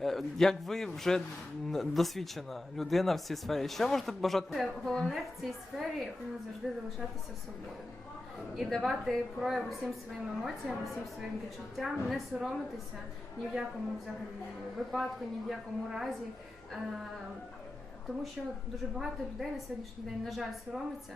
Е, Як ви вже досвідчена людина в цій сфері, що можете бажати? Головне в цій сфері завжди залишатися собою і давати прояв усім своїм емоціям, усім своїм відчуттям, не соромитися ні в якому взагалі випадку, ні в якому разі. Е, Тому що дуже багато людей на сьогоднішній день, на жаль, соромиться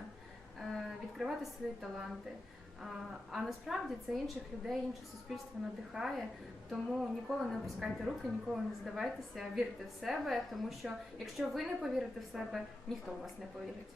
е, відкривати свої таланти. А, насправді це інших людей, інше суспільство надихає. Тому ніколи не опускайте руки, ніколи не здавайтеся, вірте в себе, тому що якщо ви не повірите в себе, ніхто в вас не повірить.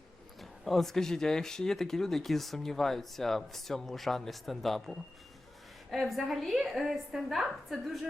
От скажіть, а якщо є такі люди, які сумніваються в цьому жанрі стендапу? Е, Взагалі, е, стендап це дуже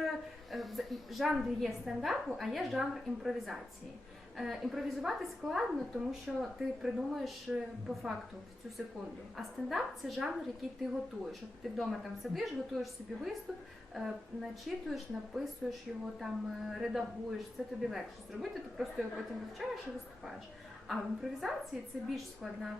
е, вз- жанр є стендапу, а є жанр імпровізації. Е, Імпровізувати складно, тому що ти придумаєш е, по факту в цю секунду. А стендап це жанр, який ти готуєш. От ти вдома там сидиш, готуєш собі виступ, е, начитуєш, написуєш його, там редагуєш. Це тобі легше зробити. Ти просто його потім вивчаєш і виступаєш. А в імпровізації це більш складна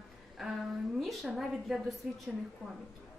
ніша навіть для досвідчених коміків.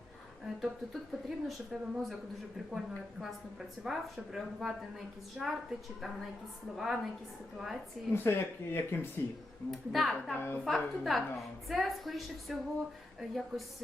Е, Тобто тут потрібно, щоб тебе мозок дуже прикольно класно працював, щоб реагувати на якісь жарти чи там на якісь слова, на якісь ситуації. Ну, це як, як МС. Так, так, по факту так. Це скоріше всього е, якось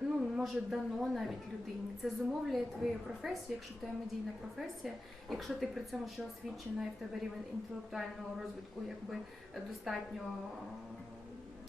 ну може дано навіть людині. Це зумовлює твою професію, якщо це медійна професія, якщо ти при цьому ще освічена і в тебе рівень інтелектуального розвитку якби е, достатньо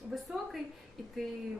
е, високий, і ти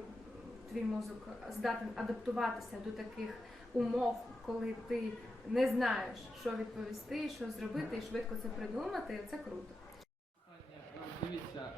твій мозок здатен адаптуватися до таких умов, коли ти не знаєш, що відповісти, що зробити, і швидко це придумати. Це круто. Дивіться,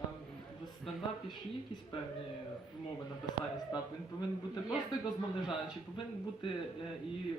в стендапі ж є якісь певні умови написання стендапу? Він повинен бути Є. просто розмовний жанр, чи повинен бути е, і е,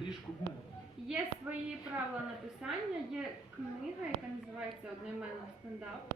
трішку гумору? Є свої правила написання, є книга, яка називається одноіменний стендап,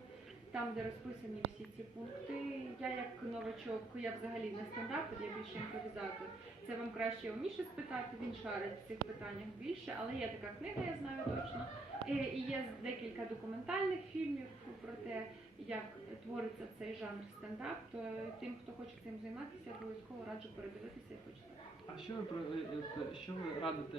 там, де розписані всі ці пункти. Я як новачок, я взагалі не стендапер, я більше імпровізатор. Це вам краще у Міші спитати, він шарить в цих питаннях більше, але є така книга, я знаю точно. І, і є декілька документальних фільмів про те, як твориться цей жанр стендап. То тим, хто хоче цим займатися, обов'язково раджу передивитися і почитати. А що ви е, е, що ви радите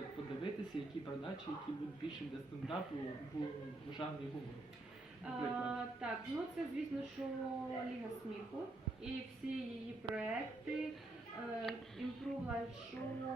подивитися, які передачі, які будуть більше для стендапу в жанрі гумору? Так, ну це звісно, що Ліга сміху і всі її проекти, е, Improve Live Show,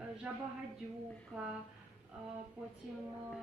е, Жаба Гадюка, потім е,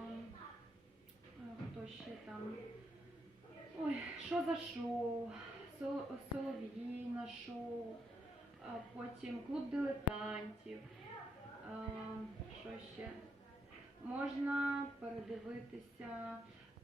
е, хто ще там. Ой, що за шоу? Солов'їна шоу, потім клуб дилетантів. Що ще? Можна передивитися.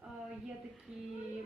Е, Є такі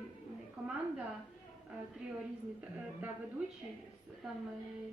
команда, е, тріо різні та- е, ведучі. Там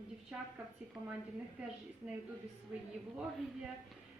дівчатка в цій команді, в них теж на Ютубі свої влоги є.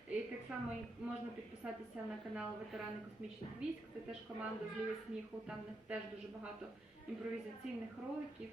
І так само можна підписатися на канал Ветерани космічних військ. Це теж команда з Ліги сміху. Там в них теж дуже багато імпровізаційних роликів.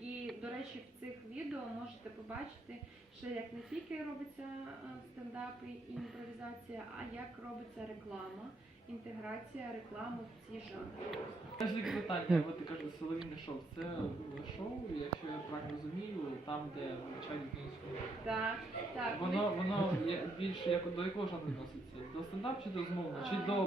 І, до речі, в цих відео можете побачити, що як не тільки робиться е, стендап і імпровізація, а як робиться реклама інтеграція реклами в ці жанри. Теж таке питання, от ти кажеш, соловіне шоу. Це е, шоу, якщо я правильно розумію, там, де вивчають українську мову. Так, так. Воно воно є більше як до якого жанру відноситься? До стендап чи до розмовного, чи до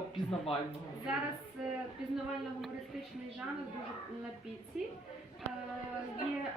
пізнавального? Зараз е, пізнавально-гумористичний жанр дуже на піці. Є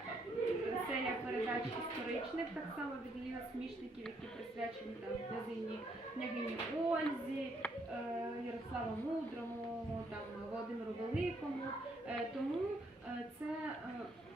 серія передач історичних, так само від Ліга смішників, які присвячені там княгині, княгині Ользі, е, Ярославу Мудрому, там Володимиру Великому. Е, тому е, це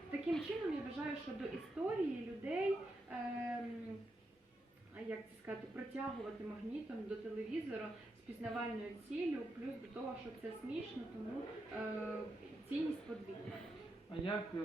таким чином я вважаю, що до історії людей. ем, як це сказати, притягувати магнітом до телевізора з пізнавальною ціллю, плюс до того, що це смішно, тому цінність подвійна. А як е,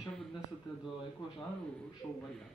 що ви віднесете до якого жанру шоу варіант?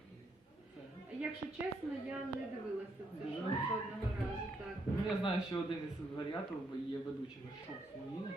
Якщо чесно, я не дивилася це шоу жодного разу. Так. ну я знаю, що один із варіантів є ведучим шоу Соловіни.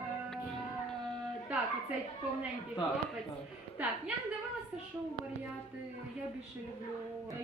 Е, так, оцей повненький Так, хлопець. так. Так, я не дивилася шоу варіати. Я більше люблю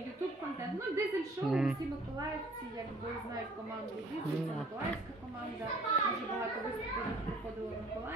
ютуб контент. Ну, дизель шоу, Мгм. всі миколаївці, якби знають команду Дизель, це миколаївська команда. Дуже багато виступів їх проходило в Миколаєві.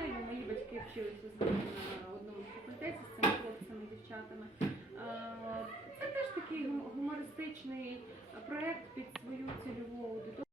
Вчилися з ними на одному факультеті з цими хлопцями, дівчатами. Е, Це теж такий гумористичний проект під свою цільову аудиторію.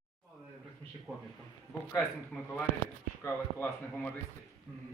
Був кастинг в Миколаєві, шукали класних гумористів.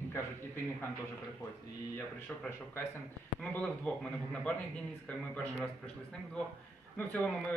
І кажуть, і ти Міхан теж приходь. І я прийшов, пройшов кастинг. Ми були вдвох. У мене був напарник Дениска, і ми перший раз прийшли з ним вдвох. Ну, в цілому ми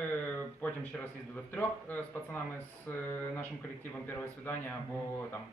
потім ще раз їздили втрьох е, з пацанами з е, нашим колективом перше свидання, або там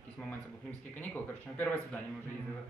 якийсь момент це був римський канікул. Коротше, на перше свидання ми вже їздили.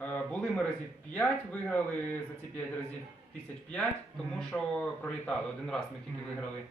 Е, Були ми разів 5, виграли за ці 5 разів тисяч 5, тому Мгм. що пролітали. Один раз ми тільки Мгм. виграли.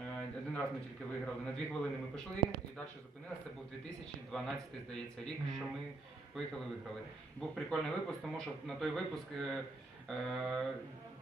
е, Один раз ми тільки виграли. На дві хвилини ми пішли і далі зупинилися. Це був 2012, здається, рік, Мгм. що ми поїхали виграли. Був прикольний випуск, тому що на той випуск е, е,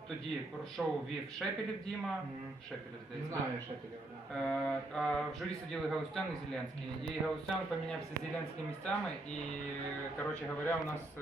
тоді шоу вів Шепелів Діма. Мгм. Шепелів, Не здається. знаю, що ти Е, А в журі сиділи Галустян і Зеленський. І Галустян помінявся з Зеленським місцями. І, е, коротше говоря, у нас е,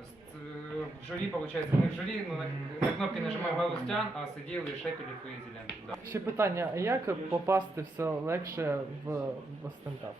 с- е, в журі, виходить, не в журі, ну, на, на кнопки нажимав Галустян, а сиділи Шепелів і Зеленський. Да. Ще питання, а як попасти все легше в, в стендап?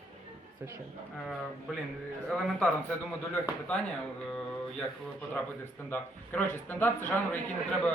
Це що? Е, Блін, елементарно, це я думаю до Льохи питання, е, як потрапити в стендап. Коротше, стендап це жанр, в який не треба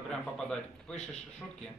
е, прям попадати. Пишеш шутки,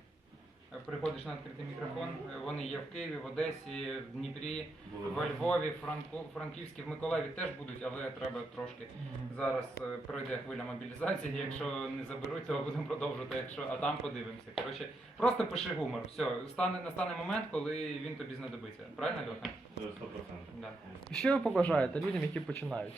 е, приходиш на відкритий мікрофон. е, Вони є в Києві, в Одесі, в Дніпрі, во Львові, Франку, Франківській, в Миколаєві теж будуть, але треба трошки. Зараз пройде хвиля мобілізації. Якщо не заберуть, то будемо продовжувати. Якщо а там подивимося. Коротше, просто пиши гумор. Все, стане настане момент, коли він тобі знадобиться. Правильно, Льоха? 100%. Да. Що ви побажаєте людям, які починають?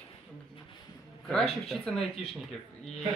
Краще вчитися на айтішників і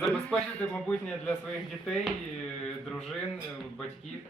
забезпечити майбутнє для своїх дітей, е, дружин, е, батьків.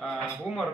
А гумор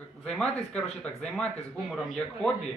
е, займатися, коротше так, займатися гумором як хобі.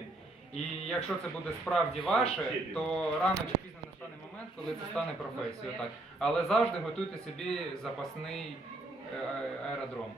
І якщо це буде справді ваше, то рано чи пізно настане момент, коли це стане професією. Так. Але завжди готуйте собі запасний е, аеродром.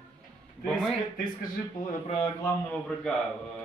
Бо Ты, ми ска- ты скажи пл- про главного врага э,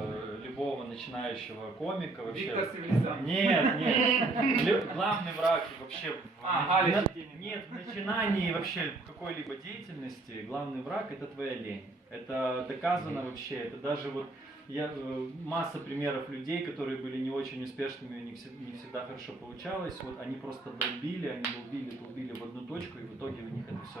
любого начинающего комика вообще. Віктор Севлісян. Нет, нет. Лю- Главный враг вообще. в- А, в- Галя на- Щетинина. Нет, в начинании вообще какой-либо деятельности главный враг это твоя лень. Это доказано вообще. Это даже вот я, э, масса примеров людей, которые были не очень успешными, у них всег- не всегда хорошо получалось. Вот они просто долбили, они долбили, долбили в одну точку, и в итоге у них это все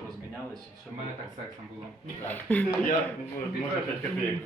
разгонялось и все. У мене так з сексом було. Я Ну, Може 5 копійок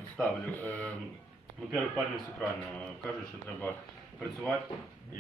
Ем, Во-первых, парні все правильно кажуть, що треба працювати і,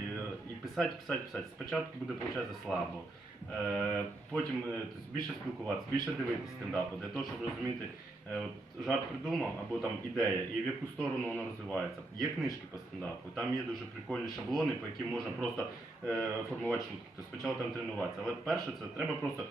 і писати, писати, писати. Спочатку буде виходити слабо. Е, Потім е, більше спілкуватися, більше дивитися стендапу, для того, щоб розуміти, е, от, жарт придумав або там ідея, і в яку сторону воно розвивається. Є книжки по стендапу, там є дуже прикольні шаблони, по яким можна просто е, формувати шутки. Тобто спочатку там тренуватися. Але перше це треба просто.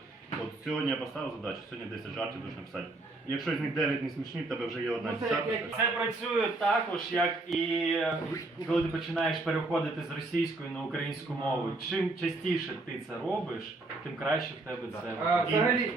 Сьогодні я поставив задачу, сьогодні 10 жартів будеш написати. Якщо з них 9 не смішні, в тебе вже є одна Ну, це, десята. це працює також, як і коли ти починаєш переходити з російської на українську мову. Чим частіше ти це робиш, тим краще в тебе це. А, взагалі,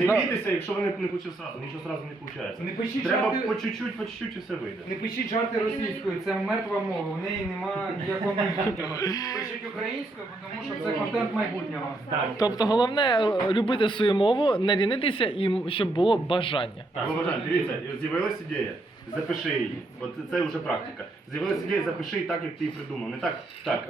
Не бійтеся, якщо вони не почали зразу, нічого зразу не виходить. не пишіть Треба жарти, по чуть-чуть, по чуть-чуть і все вийде. не пишіть жарти російською, це мертва мова, у неї немає ніякого майбутнього. Пишіть українською, тому що це контент майбутнього. Так. Тобто головне е, любити свою мову, не лінитися і м- щоб було бажання. Так, Богдан, дивіться, з'явилась ідея, запиши її. От це вже практика. З'явилась ідея, запиши її так, як ти її придумав. Не так, так,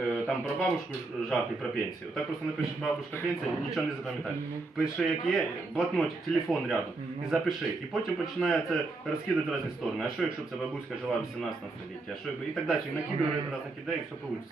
е, там про бабушку ж- жарт і про пенсію. Так просто напишеш бабушка пенсія, нічого не запам'ятаєш. Пиши, як є, блокнотик, телефон рядом і запиши. І потім починає це розкидати в різні сторони. А що, якщо б ця бабуська жила в 17 столітті? А що, якби- і так далі. І накидує різних ідей, і все вийде.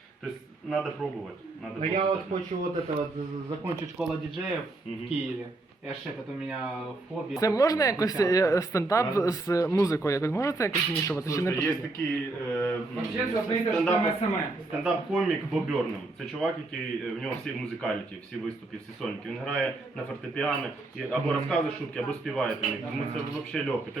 Тобто, треба пробувати. Надо Ну я вот пробувати. хочу вот это вот з- закончить школа диджеев Мгм. в Киеве. Я у меня хобби. Це можна якось е, стендап з музикою? Якось можна це якось змішувати? Чи не Слушайте, є потрібно? такий е, Вообще стендап-. Стендап-комік Боб Бьорнем. Це чувак, який е, в нього всі музикаліті, всі виступи, всі сольники. Він грає на фортепіано і або розказує шутки, або співає про них. Тому це взагалі легко. Ти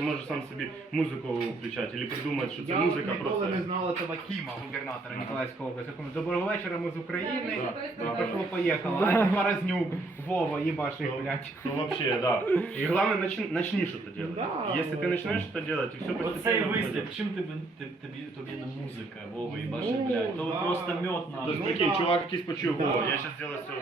можеш сам собі музику включати, або придумати, що це Я музика ніколи просто. не знав этого Кіма, губернатора Ніколаївської області. Я Доброго вечора, ми з України. Да, да. Пошло поїхало. А Морознюк, Вова, їбаши, блядь. Ну вообще, да. И главное, начни, начни что-то делать. Да, Если ты начнешь что-то делать, и все Оцей постепенно вислів, чим тобі, ти- тобі, тобі не музика, Вова і Баши, Ну, блядь, то да. просто мед То есть, на. прикинь, чувак якийсь почув, Да. о, я сейчас сделаю свой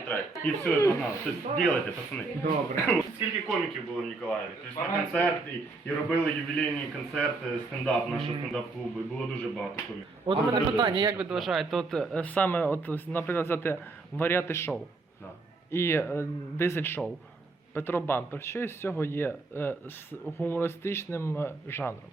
трек. И все, и погнал. То есть, делайте, пацаны. Добре. Скільки коміків було в Ніколаєві? Тобто на концерт і, і робили ювілейні концерти, стендап, нашого Мгм. стендап-клубу. І було дуже багато коміків. От у мене питання, як ви вважаєте, от е, саме, от, наприклад, взяти варіати шоу Да. і е, 10 шоу. Петро Бампер, що із цього є е, з гумористичним е, жанром?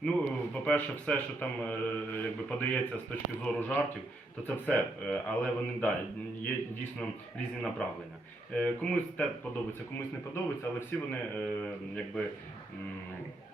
Ну, по-перше, все, що там е, якби подається з точки зору жартів, то це все. Е, Але вони да, є дійсно різні направлення. Е, Комусь те подобається, комусь не подобається, але всі вони е, якби м,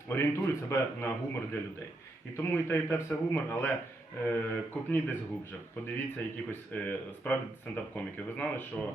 орієнтують себе на гумор для людей. І тому і те, і те все гумор, але е, копніть десь глубже. Подивіться якихось е, справді стендап-коміків. Ви знали, що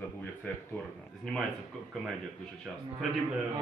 забув, як цей актор знімається в комедіях дуже часто. Фредді, е.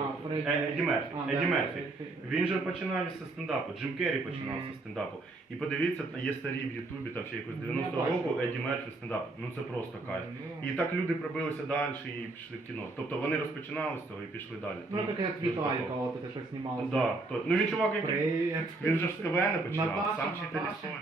Е, Еді Мерфі. Еді. Мерфі. Він же починав зі стендапу. Джим Керрі починав зі стендапу. І подивіться, є старі в Ютубі, там ще якось Я 90-го року Еді Мерфі стендап. Ну це просто кайф. Ну, І так люди пробилися далі і пішли в кіно. Тобто вони розпочинали з того і пішли далі. Ну, Тому так як Віталіка, от це що знімалося. Да, то- ну він чувак, який він же з КВН починав, Наташа, сам вчитель історії.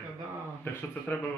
Так що це треба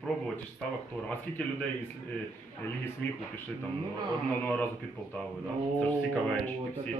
пробувати, став актором. А скільки людей із е, Ліги сміху пішли там Ну, одного разу під Полтавою, да? Це ж всі от всі.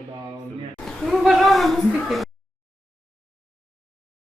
Ну, бажаю вам успіхів.